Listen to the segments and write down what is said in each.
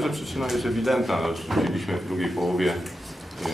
myślę, że przyczyna jest ewidentna. Rzuciliśmy w drugiej połowie,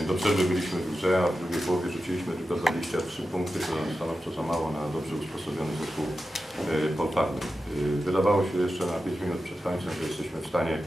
y, do przerwy byliśmy w grze, a w drugiej połowie rzuciliśmy tylko 23 punkty, to stanowczo za mało na dobrze usposobiony zespół y, Polfarmy. Y, Wydawało się jeszcze na 5 minut przed końcem, że jesteśmy w stanie,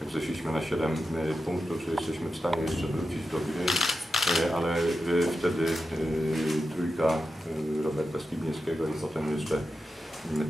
jak zeszliśmy na 7 y, punktów, że jesteśmy w stanie jeszcze wrócić do gry, ale wtedy trójka Roberta Skibniewskiego i potem jeszcze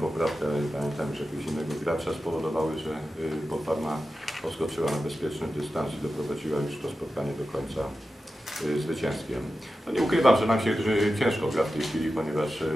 poprawkę, pamiętam, że jakiegoś innego gracza spowodowały, że y, Polfarma poskoczyła na bezpieczny dystans i doprowadziła już to spotkanie do końca y, zwycięskiem. No nie ukrywam, że nam się y, ciężko gra w tej chwili, ponieważ y,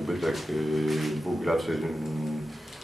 ubytek y, dwóch graczy y,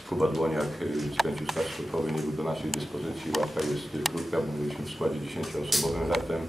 Kuba Dłoniak y, skręcił staż sztukowy, nie był do naszej dyspozycji. Ławka jest y, krótka, bo byliśmy w składzie 10-osobowym raptem.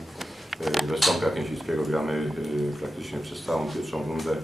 Bez Tomka Kęsińskiego gramy y, praktycznie przez całą pierwszą rundę.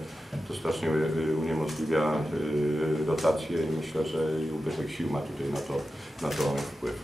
To strasznie y, uniemożliwia y, rotację i myślę, że ubytek sił ma tutaj na to, na to wpływ.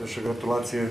Jeszcze gratulacje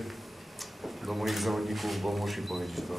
do moich zawodników, bo muszę powiedzieć to.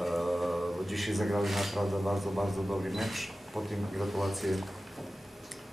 E, dzisiaj zagrali naprawdę bardzo, bardzo dobry mecz. Po tym gratulacje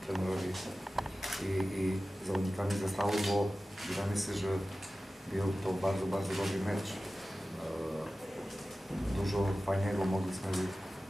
trenerowi i, i zawodnikami zestawu, bo ja myślę, że był to bardzo, bardzo dobry mecz. E, dużo fajnego mogliśmy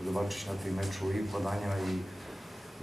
zobaczyć na tym meczu i podania i,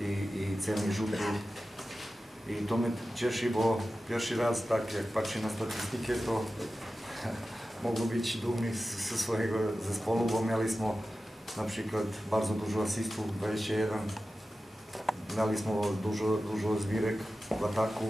i, i ceny rzutów. I to mnie cieszy, bo pierwszy raz tak jak patrzę na statystykę, to mogę być dumny ze swojego zespołu, bo mieliśmy na przykład bardzo dużo asystów, 21. Mieliśmy dużo, dużo zbirek w ataku,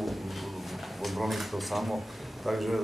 w obronie to samo. Także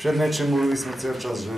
przed meczem mówiliśmy cały czas, że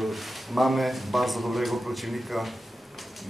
mamy bardzo dobrego przeciwnika.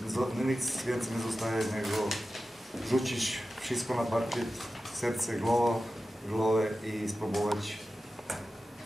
Z- Nic więcej nie zostaje niego rzucić wszystko na parkiet, serce, głowa, głowę i spróbować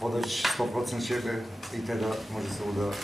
podać 100% siebie i wtedy może się uda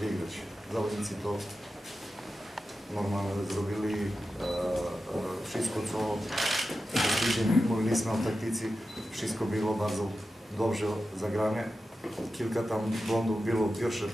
wygrać. Zawodnicy to normalnie zrobili. E, e, wszystko, co mówiliśmy o taktyce, wszystko było bardzo dobrze zagrane. Kilka tam błędów było w pierwszej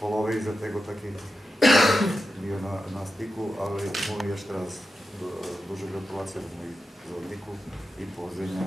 połowie i dlatego taki bio na, na styku, ale mówię jeszcze raz du- duże gratulacje do moich zawodników i powodzenia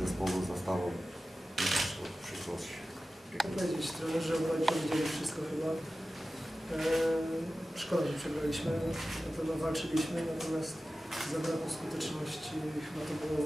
zespołu zostało w przyszłości. powiedzieć, trenerzy obrony powiedzieli wszystko chyba. Eee, szkoda, że przegraliśmy, na pewno walczyliśmy, natomiast zabrakło skuteczności chyba to było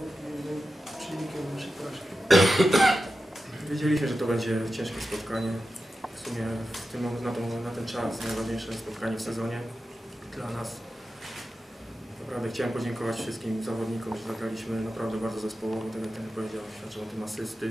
czynnikiem naszej porażki. Wiedzieliśmy, że to będzie ciężkie spotkanie. W sumie w tym, na, tą, na ten czas najważniejsze spotkanie w sezonie dla nas. Naprawdę chciałem podziękować wszystkim zawodnikom, że zagraliśmy naprawdę bardzo zespołowo, tak jak ten powiedział, świadczą o tym asysty.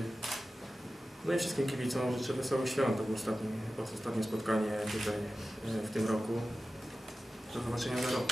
No i wszystkim kibicom życzę wesołych świąt. To było ostatnie, ostatnie spotkanie tutaj e, w tym roku. Do zobaczenia za rok.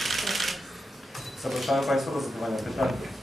Zapraszamy Państwa do zadawania pytań.